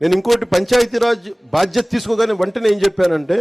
నేను ఇంకోటి పంచాయతీరాజ్ బాధ్యత తీసుకోగానే వెంటనే ఏం చెప్పానంటే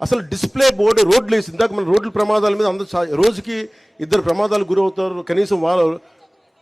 అసలు డిస్ప్లే బోర్డు రోడ్లు వేసి ఇందాక మన రోడ్ల ప్రమాదాల మీద అందరూ రోజుకి ఇద్దరు ప్రమాదాలు గురవుతారు కనీసం వాళ్ళు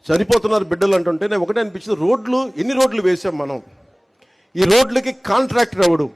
చనిపోతున్నారు బిడ్డలు అంటుంటే నేను ఒకటే అనిపించింది రోడ్లు ఎన్ని రోడ్లు వేసాం మనం? ఈ రోడ్లకి కాంట్రాక్టర్ ఎవడు?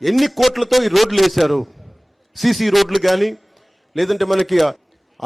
ఎన్ని కోట్లతో ఈ రోడ్లు వేశారు? సీసీ రోడ్లు కానీ లేదంటే మనకి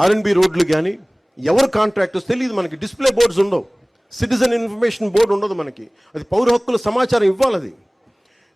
ఆర్ఎన్బి రోడ్లు కానీ ఎవరు కాంట్రాక్టర్స్? తెలియదు మనకి డిస్ప్లే బోర్డ్స్ ఉండవు. సిటిజన్ ఇన్ఫర్మేషన్ బోర్డు ఉండదు మనకి. అది పౌర హక్కుల సమాచారం ఇవ్వాలి అది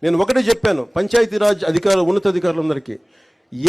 నేను ఒకటే చెప్పాను పంచాయతీరాజ్ అధికారులు ఉన్నతాధికారులందరికీ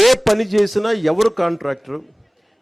ఏ పని చేసినా ఎవరు కాంట్రాక్టర్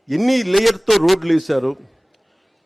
ఎన్ని లేయర్తో రోడ్లు వేశారు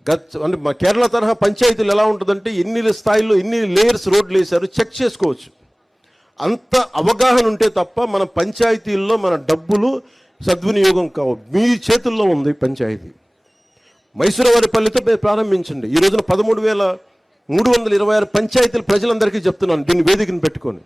గత అంటే మా కేరళ తరహా పంచాయతీలు ఎలా ఉంటుందంటే ఎన్ని స్థాయిలో ఎన్ని లేయర్స్ రోడ్లు వేశారు చెక్ చేసుకోవచ్చు. అంత అవగాహన ఉంటే తప్ప మన పంచాయతీల్లో మన డబ్బులు సద్వినియోగం కావు. మీ చేతుల్లో ఉంది పంచాయతీ. మైసూరవారిపల్లితో పల్లెతో ప్రారంభించండి. ఈ రోజున పదమూడు వేల మూడు వందల ఇరవై ఆరు పంచాయతీలు ప్రజలందరికీ చెప్తున్నాను. దీన్ని వేదికను పెట్టుకొని.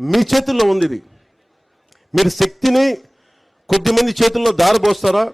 మీ చేతుల్లో ఉంది ఇది. మీరు శక్తిని కొద్దిమంది చేతుల్లో దారబోస్తారా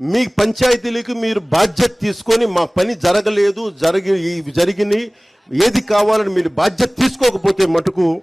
మీ పంచాయతీలకు మీరు బాధ్యత తీసుకొని మా పని జరగలేదు జరిగి ఇవి ఏది కావాలని మీరు బాధ్యత తీసుకోకపోతే మటుకు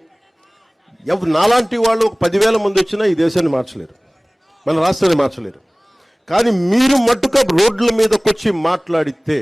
ఎవరు నాలాంటి వాళ్ళు ఒక పదివేల మంది వచ్చినా ఈ దేశాన్ని మార్చలేరు. మన రాష్ట్రాన్ని మార్చలేరు. కానీ మీరు మట్టుక రోడ్ల మీదకి వచ్చి మాట్లాడితే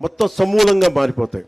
మొత్తం సమూలంగా మారిపోతాయి.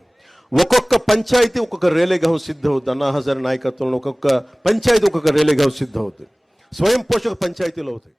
ఒక్కొక్క పంచాయతీ ఒక్కొక్క రేలేగా సిద్ధవుద్ది అన్నా హజారి నాయకత్వంలో ఒక్కొక్క పంచాయతీ ఒక్కొక్క రేలేగా సిద్ధవుద్ది. స్వయం పోషక పంచాయతీలు అవుతాయి.